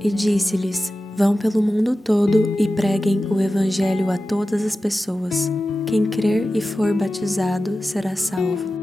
E disse-lhes: Vão pelo mundo todo e preguem o Evangelho a todas as pessoas. Quem crer e for batizado será salvo.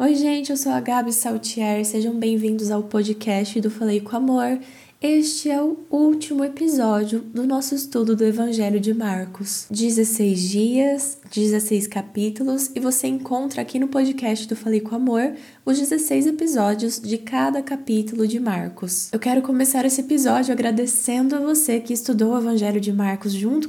Oi, gente, eu sou a Gabi Saltier, sejam bem-vindos ao podcast do Falei com Amor. Este é o último episódio do nosso estudo do Evangelho de Marcos. 16 dias, 16 capítulos, e você encontra aqui no podcast do Falei com Amor os 16 episódios de cada capítulo de Marcos. Eu quero começar esse episódio agradecendo a você que estudou o Evangelho de Marcos junto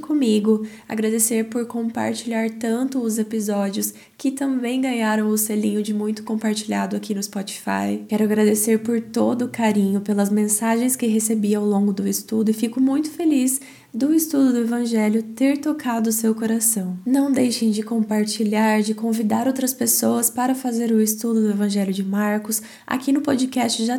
comigo, agradecer por compartilhar tanto os episódios que também ganharam o selinho de muito compartilhado aqui no Spotify. Quero agradecer por todo o carinho, pelas mensagens que recebi ao longo do estudo e fico muito feliz do estudo do Evangelho ter tocado o seu coração. Não deixem de compartilhar, de convidar outras pessoas para fazer o estudo do Evangelho de Marcos. Aqui no podcast já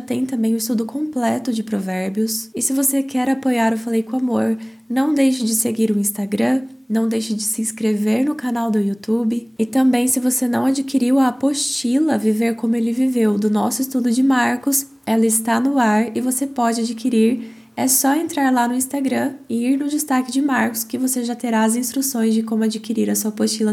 tem também o estudo completo de Provérbios. E se você quer apoiar o Falei com Amor, não deixe de seguir o Instagram, não deixe de se inscrever no canal do YouTube. E também, se você não adquiriu a apostila Viver Como Ele Viveu do nosso estudo de Marcos, ela está no ar e você pode adquirir é só entrar lá no Instagram e ir no destaque de Marcos que você já terá as instruções de como adquirir a sua apostila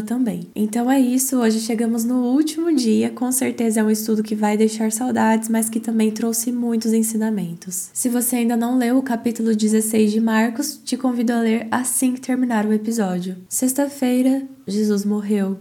também. Então é isso, hoje chegamos no último dia, com certeza é um estudo que vai deixar saudades, mas que também trouxe muitos ensinamentos. Se você ainda não leu o capítulo 16 de Marcos, te convido a ler assim que terminar o episódio. Sexta-feira, Jesus morreu.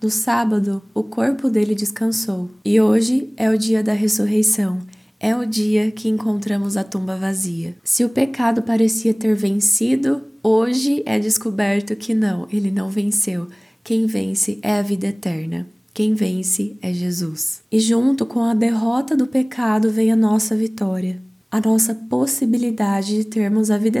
No sábado, o corpo dele descansou. E hoje é o dia da ressurreição é o dia que encontramos a tumba vazia. Se o pecado parecia ter vencido, hoje é descoberto que não, ele não venceu. Quem vence é a vida eterna. Quem vence é Jesus. E junto com a derrota do pecado vem a nossa vitória a nossa possibilidade de termos a vida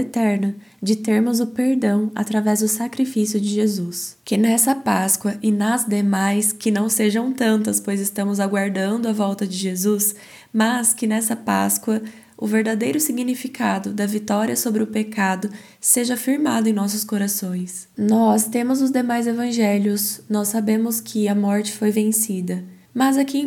eterna, de termos o perdão através do sacrifício de Jesus. Que nessa Páscoa e nas demais, que não sejam tantas, pois estamos aguardando a volta de Jesus, mas que nessa Páscoa o verdadeiro significado da vitória sobre o pecado seja firmado em nossos corações. Nós temos os demais evangelhos, nós sabemos que a morte foi vencida. Mas aqui em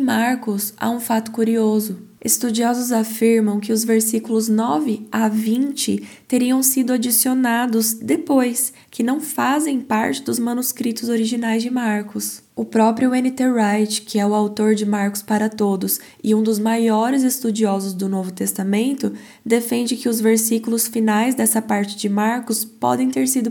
Marcos há um fato curioso. Estudiosos afirmam que os versículos 9 a 20 teriam sido adicionados depois, que não fazem parte dos manuscritos originais de Marcos. O próprio N.T. Wright, que é o autor de Marcos para Todos e um dos maiores estudiosos do Novo Testamento, defende que os versículos finais dessa parte de Marcos podem ter sido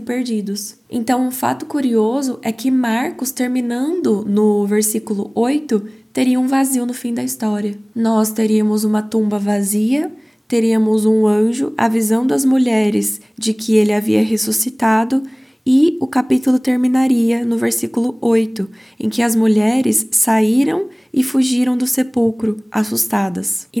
perdidos. Então, um fato curioso é que Marcos, terminando no versículo 8, teria um vazio no fim da história. Nós teríamos uma tumba vazia, teríamos um anjo avisando as mulheres de que ele havia ressuscitado e o capítulo terminaria no versículo 8, em que as mulheres saíram e fugiram do sepulcro, assustadas, e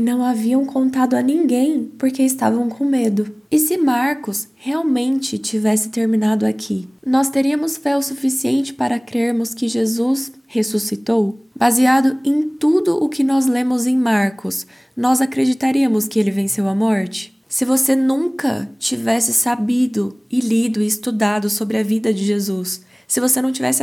não haviam contado a ninguém porque estavam com medo. E se Marcos realmente tivesse terminado aqui, nós teríamos fé o suficiente para crermos que Jesus ressuscitou? Baseado em tudo o que nós lemos em Marcos, nós acreditaríamos que ele venceu a morte? Se você nunca tivesse sabido e lido e estudado sobre a vida de Jesus, se você não tivesse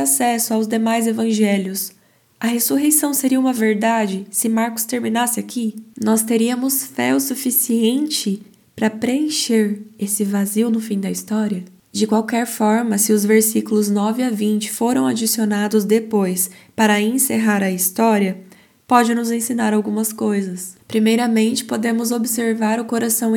acesso aos demais evangelhos, a ressurreição seria uma verdade se Marcos terminasse aqui? Nós teríamos fé o suficiente para preencher esse vazio no fim da história? De qualquer forma, se os versículos 9 a 20 foram adicionados depois para encerrar a história, pode nos ensinar algumas coisas. Primeiramente, podemos observar o coração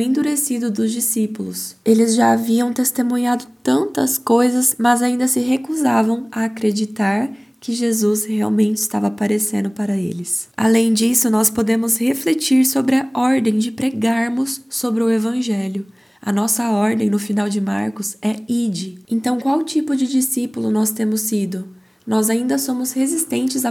endurecido dos discípulos. Eles já haviam testemunhado tantas coisas, mas ainda se recusavam a acreditar que Jesus realmente estava aparecendo para eles. Além disso, nós podemos refletir sobre a ordem de pregarmos sobre o Evangelho. A nossa ordem no final de Marcos é ide. Então, qual tipo de discípulo nós temos sido? Nós ainda somos resistentes à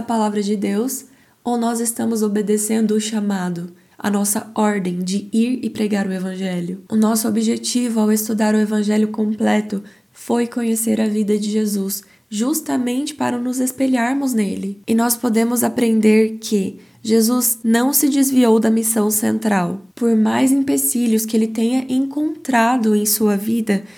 palavra de Deus ou nós estamos obedecendo o chamado? a nossa ordem de ir e pregar o Evangelho. O nosso objetivo ao estudar o Evangelho completo foi conhecer a vida de Jesus justamente para nos espelharmos nele. E nós podemos aprender que Jesus não se desviou da missão central. Por mais empecilhos que ele tenha encontrado em sua vida,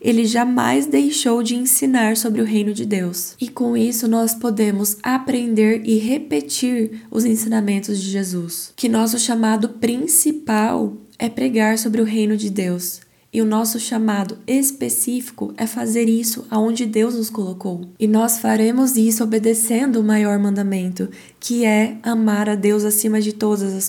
ele jamais deixou de ensinar sobre o reino de Deus. E com isso nós podemos aprender e repetir os ensinamentos de Jesus. Que nosso chamado principal é pregar sobre o reino de Deus. E o nosso chamado específico é fazer isso aonde Deus nos colocou. E nós faremos isso obedecendo o maior mandamento, que é amar a Deus acima de todas as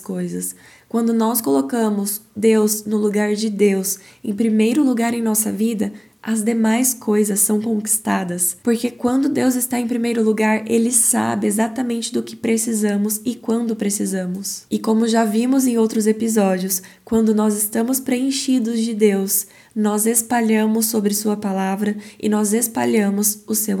coisas. Quando nós colocamos Deus no lugar de Deus, em primeiro lugar em nossa vida, as demais coisas são conquistadas, porque quando Deus está em primeiro lugar, Ele sabe exatamente do que precisamos e quando precisamos. E como já vimos em outros episódios, quando nós estamos preenchidos de Deus, nós espalhamos sobre Sua palavra e nós espalhamos o seu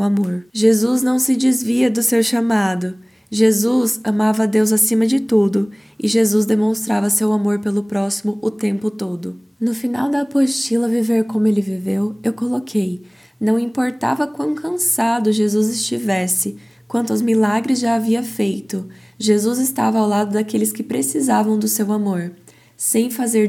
amor. Jesus não se desvia do seu chamado. Jesus amava Deus acima de tudo e Jesus demonstrava seu amor pelo próximo o tempo todo. No final da apostila Viver como ele viveu, eu coloquei: não importava quão cansado Jesus estivesse, quantos milagres já havia feito, Jesus estava ao lado daqueles que precisavam do seu amor. Sem fazer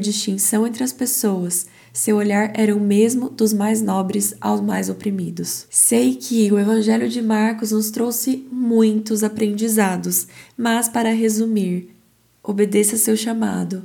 distinção entre as pessoas, seu olhar era o mesmo dos mais nobres aos mais oprimidos. Sei que o Evangelho de Marcos nos trouxe muitos aprendizados, mas para resumir, obedeça seu chamado,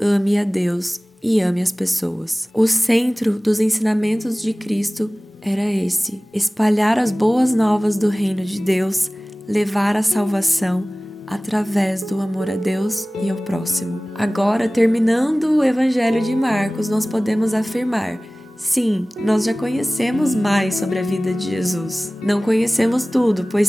ame a Deus e ame as pessoas. O centro dos ensinamentos de Cristo era esse: espalhar as boas novas do reino de Deus, levar a salvação através do amor a Deus e ao próximo. Agora, terminando o Evangelho de Marcos, nós podemos afirmar Sim, nós já conhecemos mais sobre a vida de Jesus. Não conhecemos tudo, pois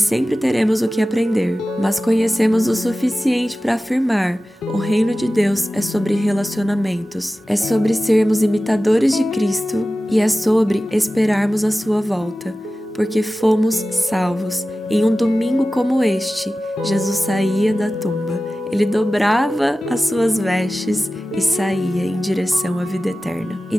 sempre teremos o que aprender, mas conhecemos o suficiente para afirmar: o reino de Deus é sobre relacionamentos, é sobre sermos imitadores de Cristo e é sobre esperarmos a sua volta porque fomos salvos. Em um domingo como este, Jesus saía da tumba. Ele dobrava as suas vestes e saía em direção à vida eterna. E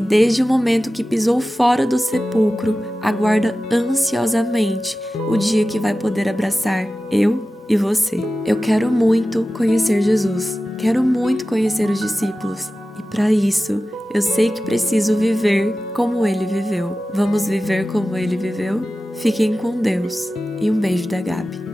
desde o momento que pisou fora do sepulcro, aguarda ansiosamente o dia que vai poder abraçar eu e você. Eu quero muito conhecer Jesus. Quero muito conhecer os discípulos. E para isso, eu sei que preciso viver como ele viveu. Vamos viver como ele viveu? Fiquem com Deus e um beijo da Gabi.